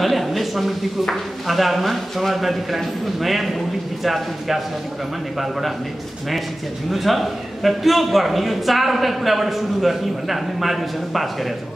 उहाँले हामीले समितिको आधारमा समाजवादी क्रान्तिको नयाँ मौलिक विचारको विकास गर्ने क्रममा नेपालबाट हामीले नयाँ शिक्षा दिनु छ र त्यो गर्ने यो चारवटा कुराबाट सुरु गर्ने भनेर हामीले महाधिवेशन पास गरेका छौँ।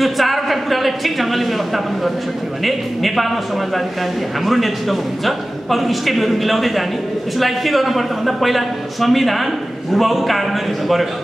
यो चारवटा कुरालाई ठिक ढङ्गले व्यवस्थापन गर्न सक्यो भने नेपालमा समाजवादी क्रान्ति हाम्रो नेतृत्वमा हुन्छ अरू स्टेपहरू मिलाउँदै जाने। यसको लागि के गर्नुपर्छ भन्दा पहिला संविधान हुबाहु कार्यान्वयन हुनु पऱ्यो।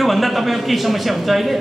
योभन्दा तपाईँको केही समस्या हुन्छ अहिले?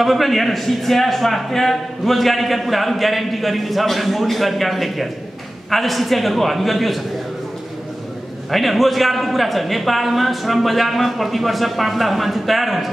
तपाईँ पनि हेर्नु शिक्षा स्वास्थ्य रोजगारीका कुराहरू ग्यारेन्टी गरिनेछ भनेर मौलिक अधिकार लेखिया छ। आज शिक्षकहरूको हकिकत त्यो छ। होइन रोजगारको कुरा छ। नेपालमा श्रम बजारमा प्रति वर्ष पाँच लाख मान्छे तयार हुन्छ।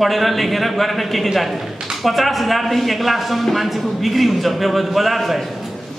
पढेर लेखेर गरेर के के जाति। पचास हजारदेखि एक लाखसम्म मान्छेको बिक्री हुन्छ बजार यसको।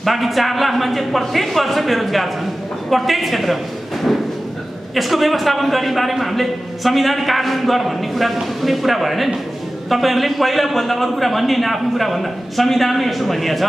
बाँकी चार लाख मान्छे प्रत्येक वर्ष बेरोजगार छन् प्रत्येक क्षेत्रमा। यसको व्यवस्थापन गर्ने बारेमा हामीले संविधान कार्यान्वयन गर भन्ने कुरा कुनै कुरा भएन नि। तपाईँहरूले पहिला बोल्दा अरू कुरा भन्ने होइन आफ्नो कुरा भन्दा। संविधानमै यसो भनिएको छ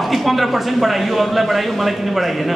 अस्ति पन्ध्र पर्सेन्ट बढाइयो अरूलाई बढाइयो मलाई किन बढाइएन?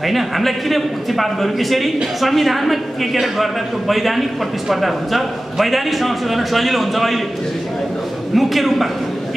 होइन? हामीलाई किन पक्षपात गर्यो यसरी संविधानमा के के गर्दा त्यो वैधानिक प्रतिस्पर्धा हुन्छ वैधानिक समस्या गर्न सजिलो हुन्छ अहिले? मुख्य रूपमा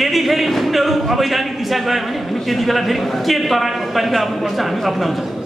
यदि फेरि उनीहरू अवैधानिक दिशा गयो भने हामी त्यति बेला फेरि के तरा तरिका अप्नाउनुपर्छ हामी अप्नाउँछौँ।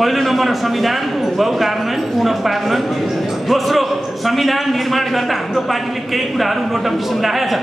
पहिलो नम्बरमा संविधानको हुबाउ कार्यान्वयन पूर्ण पार्न दोस्रो संविधान निर्माण गर्दा हाम्रो पार्टीले केही कुराहरू नोट अफ किसिम राखेको छ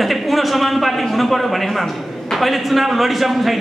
जस्तै पूर्ण समानुपातिक हुनु पऱ्यो भने हामीले अहिले चुनाव लडिसक्नु छैन।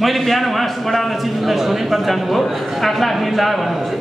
मैले बिहान उहाँ बडा अध्यक्षजीलाई सोधेँ कति जानुभयो? आठ लाख दिन ला भन्नुहुन्छ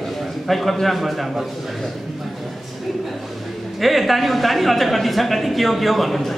खै कति जानु ए तानी तानी अझ कति छ कति के हो के हो? भन्नुहुन्छ।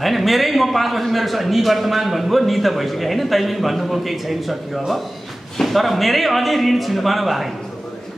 होइन मेरै म पाँच वर्ष मेरो निवर्तमान भन्नुभयो नि त भइसक्यो। होइन तैँले पनि भन्नुभयो केही छैन सकियो अब। तर मेरै अझै ऋण छिनु पाउनु भएन।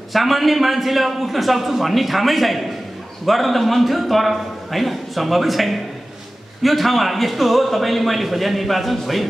सामान्य मान्छेले उठ्न सक्छु भन्ने ठाउँमै छैन। गर्न त मन थियो तर होइन सम्भवै छैन। यो ठाउँ आ- यस्तो हो तपाईँले मैले खोजेर निर्वाचन होइन।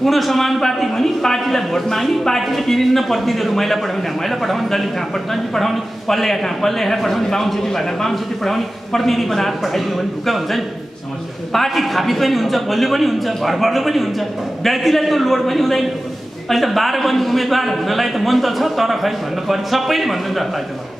पूर्ण समानुपातिक हुने पार्टीलाई भोट माग्ने पार्टीले विभिन्न प्रतिनिधिहरू महिला पठाउने महिला पठाउने दलित पठ- दलित पठाउने पल्ले कहाँ पल्ले कहाँ पठाउने बाहुन क्षेत्रीबाट बाहुन क्षेत्री पठाउने प्रतिनिधि बनाएर पठाइदियो भने ढुक्क हुन्छ नि। पार्टी थापित पनि हुन्छ बलियो पनि हुन्छ भर बढ्दो पनि हुन्छ। व्यक्तिलाई त्यो लोड पनि हुँदैन। अहिले त बाह्र बन्ने उम्मेदवार हुनलाई त मन त छ तर खै भन्नु पर्यो सबैले जस्तो लाग्छ मलाई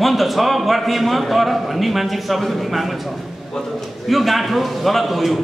मन त छ गर्थेँ म तर भन्ने मान्छेको सबैको दिमागमा छ। यो गाँठो गलत हो यो।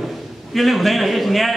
त्यसले हुँदैन यस न्याय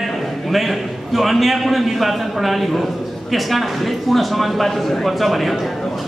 हुँदैन। यो अन्यायपूर्ण निर्वाचन प्रणाली हो। त्यस कारण हामीले पूर्ण समानुपातिक हुनुपर्छ भने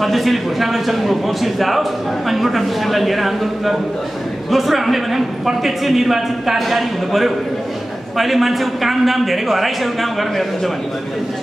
अध्यक्षले घोषणा गरिसक्नुभयो कौन्सिल जाओस् अनि नोट अफिसरलाई लिएर आन्दोलन गर्नु दोस्रो हामीले भने प्रत्यक्ष निर्वाचित कार्यकारी हुनु पऱ्यो। अहिले मान्छेको काम दाम धेरैको हराइसक्यो गाउँ घरमा हेर्नुहुन्छ भने।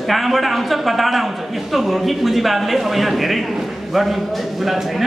कहाँबाट आउँछ कताबाट आउँछ यस्तो भयो कि पुँजीवादले अब यहाँ धेरै गर्ने कुरा छैन।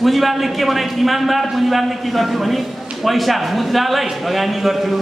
पुँजीवादले के बनायो इमान्दार पुँजीवादले के गर्थ्यो भने पैसा मुद्रालाई लगानी गर्थ्यो।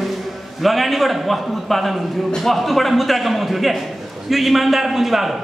लगानीबाट वस्तु उत्पादन हुन्थ्यो वस्तुबाट मुद्रा कमाउँथ्यो क्या। यो इमान्दार पुँजीवाद हो।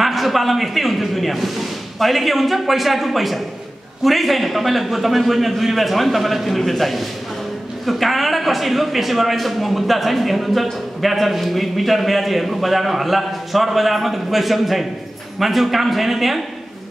मार्क्सको पालामा यस्तै हुन्थ्यो दुनियाँमा। अहिले के हुन्छ पैसाको पैसा। कुरै छैन। तपाईँलाई तपाईँको गोजीमा दुई रुपियाँ छ भने तपाईँलाई तिन रुपियाँ चाहियो त्यो कहाँबाट कसरी हो? पेसेवर अहिले त मुद्दा छैन देख्नुहुन्छ? ब्याचर मिटर ब्याजेहरूको बजारमा हल्ला। सहर बजारमा त गइसक्नु छैन। मान्छेको काम छैन त्यहाँ।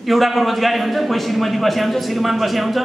एउटाको रोजगारी हुन्छ कोही श्रीमती बसिया हुन्छ श्रीमान बसिया हुन्छ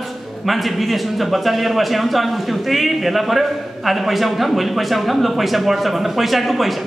मान्छे विदेश हुन्छ बच्चा लिएर बसिया हुन्छ अनि उस्तै उस्तै भेला पऱ्यो। आज पैसा उठाऊँ भोलि पैसा उठाऊँ ल पैसा बढ्छ भन्दा पैसाको पैसा।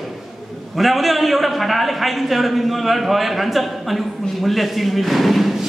हुँदाहुँदै अनि एउटा फटाले खाइदिन्छ एउटा बिन्दुमा गएर ठगेर खान्छ अनि मूल्य चिलबिल।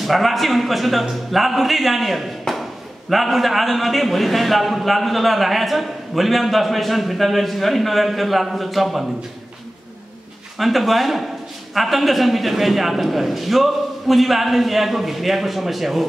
घरवासी हुने कसको त लालपुरकै जानेहरू लालपुर त आज नदिए भोलि चाहिँ लालपुर लालपुर त लगाएर राखेको छ। भोलि बिहान दस बजीसम्म फिर्ता गरेपछि गरी नगएर त्यो लालपुर त चप भनिदिन्छ अन्त गएन आतङ्क छ मिटर ब्याजी आतङ्क। यो पुँजीवादले ल्याएको भित्रियाको समस्या हो।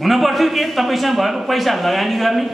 हुन पर्थ्यो के? तपाईँसँग भएको पैसा लगानी गर्ने।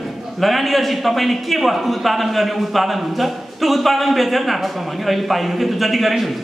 लगानी गरेपछि तपाईँले के वस्तु उत्पादन गर्ने? उत्पादन हुन्छ। त्यो उत्पादन बेचेर नाफा कमाउने। अहिले पाइयो कि? त्यो जति गरे नि हुन्छ।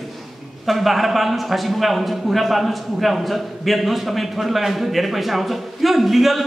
तपाईँ बाख्रा पाल्नुहोस् खसी बुगा हुन्छ कुखुरा पाल्नुहोस् कुखुरा हुन्छ। बेच्नुहोस् तपाईँ थोरै लगाइदिनुहोस् धेरै पैसा आउँछ। यो लिगल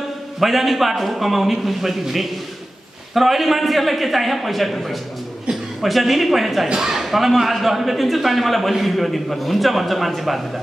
वैधानिक बाटो हो कमाउने पुँजीपति हुने। तर अहिले मान्छेहरूलाई के चाहियो? पैसाको पैसा। पैसा दिने पैसा चाहियो। तँलाई म आज दस रुपियाँ दिन्छु तैँले मलाई भोलि बिस रुपियाँ दिनुपर्छ। हुन्छ भन्छ मान्छे बाध्यता।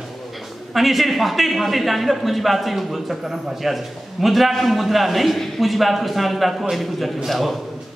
अनि यसरी फस्दै फस्दै जानेर पुँजीवाद चाहिँ यो भुल चक्करमा फँसिएको छ। मुद्राको मुद्रा नै पुँजीवादको साँझवादको अहिलेको जटिलता हो।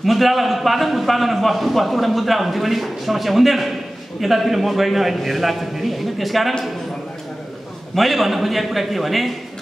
मुद्रालाई उत्पादन उत्पादन वस्तु वस्तुबाट मुद्रा हुन्थ्यो भने समस्या हुँदैन। यतातिर म गइनँ अहिले धेरै लाग्छ फेरि होइन? त्यसकारण मैले भन्न खोजेको कुरा के भने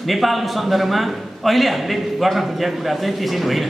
नेपालको सन्दर्भमा अहिले हामीले गर्न खोजेको कुरा चाहिँ त्यसरी होइन।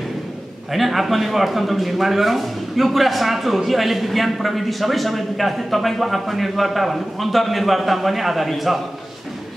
होइन? आत्मनिर्भर अर्थतन्त्र निर्माण गरौँ। यो कुरा साँचो हो कि अहिले विज्ञान प्रविधि सबै सबै विकासले तपाईँको आत्मनिर्भरता भनेको अन्तर्निर्भरतामा पनि आधारित छ।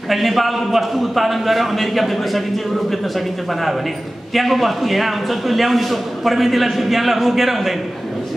अहिले नेपालको वस्तु उत्पादन गरेर अमेरिका बेच्न सकिन्छ युरोप बेच्न सकिन्छ बनायो भने त्यहाँको वस्तु यहाँ आउँछ त्यो ल्याउने त्यो प्रविधिलाई विज्ञानलाई रोकेर हुँदैन।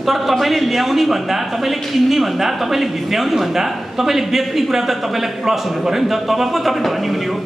तर तपाईँले ल्याउने भन्दा तपाईँले किन्ने भन्दा तपाईँले भित्र्याउने भन्दा तपाईँले बेच्ने कुरा त तपाईँलाई प्लस हुनु पऱ्यो नि त। तब पो तपाईँ धनी हुने हो।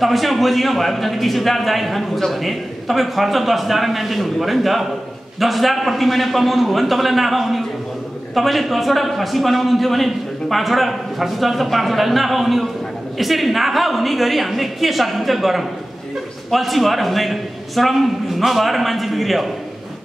तपाईँसँग गोजीमा भएको छ बिस हजार जागिर खानुहुन्छ भने तपाईँको खर्च दस हजार मेन्टेन हुनु पऱ्यो नि त। दस हजार प्रति महिना कमाउनु भयो भने तपाईँलाई नाफा हुने हो। तपाईँले दसवटा खसी बनाउनुहुन्थ्यो भने पाँचवटा खर्च चल्छ पाँचवटाले नाफा हुने हो। यसरी नाफा हुने गरी हामीले के सकिन्छ गरौँ अल्छी भएर हुँदैन। श्रम नभएर मान्छे बिग्रियो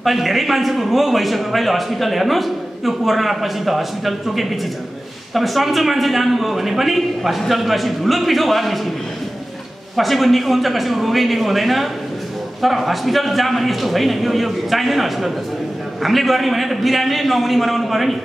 अहिले धेरै मान्छेको रोग भइसक्यो। अहिले हस्पिटल हेर्नुहोस् यो कोरोनापछि त हस्पिटल चोकेपछि छ। तपाईँ सन्चो मान्छे जानुभयो भने पनि हस्पिटल गएपछि धुलो पिठो भएर निस्किँदैन कसैको निको हुन्छ कसैको रोगै निको हुँदैन। तर हस्पिटल जहाँ भने यस्तो होइन यो यो चाहिँदैन हस्पिटल त। हामीले गर्ने भने त बिरामी नै नहुने बनाउनु पऱ्यो नि।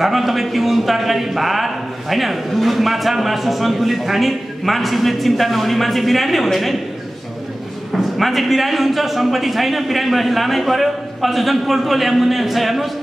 घरमा तपाईँ तिउन तरकारी भात होइन दुध माछा मासु सन्तुलित खाने मानसिकले चिन्ता नहुने मान्छे बिरामी नै हुँदैन नि। मान्छे बिरामी हुन्छ सम्पत्ति छैन बिरामी भएपछि लानै पऱ्यो अझ झन् पोल्टो ल्याउने छ हेर्नुहोस्।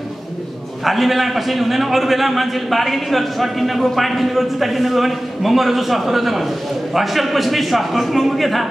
हाल्ने बेला कसैले हुँदैन। अरू बेला मान्छेले बार्गेनिङ गर्छ सर्ट किन्न गयो प्यान्ट किन्न गयो जुत्ता किन्न गयो भने महँगो रहेछ सस्तो रहेछ भन्छ। हस्पिटल पछि सस्तो महँगो के थाहा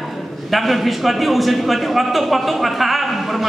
डाक्टर फिस कति औषधि कति अत्तो पत्तो अथाह ब्रह्म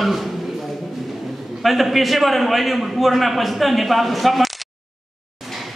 अहिले त पेसेवरहरू अहिले कोरोनापछि त नेपालको सब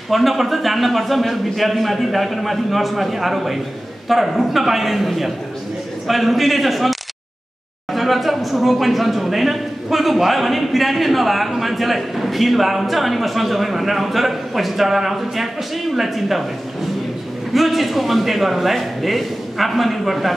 पढ्नुपर्छ जान्नुपर्छ। मेरो विद्यार्थीमाथि डाक्टरमाथि नर्समाथि आरोप भयो तर लुट्न पाइँदैन दुनियाँमा अहिले लुटिँदैछ गर्छ उसको रोग पनि सन्चो हुँदैन। कोही को भयो भने बिरामी नै नभएको मान्छेलाई फिल भएको हुन्छ अनि म सन्चो भएँ भनेर आउँछ र पछि चढाएर आउँछ त्यहाँ कसै उसलाई चिन्ता हुँदैन यो चिजको अन्त्य गर्नलाई हामीले आत्मनिर्भरता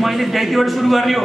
मैले व्यक्तिबाट सुरु गर्ने हो।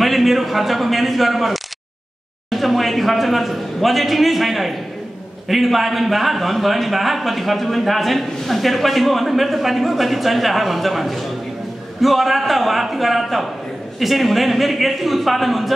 मैले मेरो खर्चको म्यानेज गर्नु पर्यो। म यति खर्च गर्छु। बजेटिङ नै छैन अहिले। ऋण पायो भने बाहा धन भयो भने बाहा कति खर्च पनि थाहा छैन। अनि तेरो कति भयो भन्दा मेरो त कति भयो कति चलिरहेको भन्छ मान्छे। यो अरात्ता हो आर्थिक अरात्ता हो। त्यसरी हुँदैन। मेरो यति उत्पादन हुन्छ।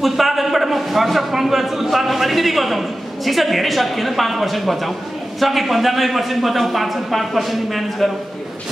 उत्पादनबाट म खर्च कम गर्छु। उत्पादन अलिकति बचाउँछु। शिक्षा धेरै सकिएन पाँच पर्सेन्ट बचाउँ। सकि पन्चानब्बे पर्सेन्ट बचाउँ पाँच पाँच पर्सेन्ट म्यानेज गरौँ।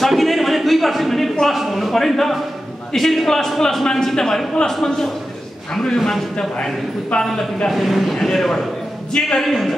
सकिँदैन भने दुई पर्सेन्ट भने प्लस हुनु पऱ्यो नि त। यसरी प्लस प्लस मानसिकता भयो। प्लस मान्छ। हाम्रो यो मानसिकता भएन। उत्पादनलाई विकास यहाँनिरबाट जे गरे नि हुन्छ।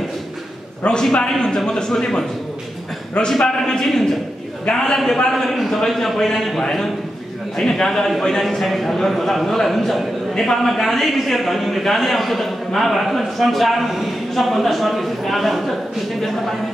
रौसी पारे नि हुन्छ। म त सोधे भन्छु। रौसी पारेमा चाहिँ नि हुन्छ। गाँजा व्यापार गरे हुन्छ। अहिले त्यहाँ वैधानिक भएन। होइन गाँजा अलिक वैधानिक छैन होला। हुनु होला हुन्छ। नेपालमा गाँजै विषय धनी हुने गाँजै आउँछ त महाभारतमा संसार सबभन्दा सर्वश्रेष्ठ गाँजा हुन्छ त्यो बेच्न पाइने।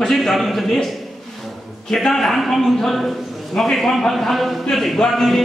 कसरी धनी हुन्छ देश? खेतमा धान कम हुन्छ मकै कम फल थाल्यो त्यो चाहिँ गरिदिने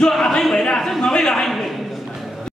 जो आफै भइरहेको छ आफै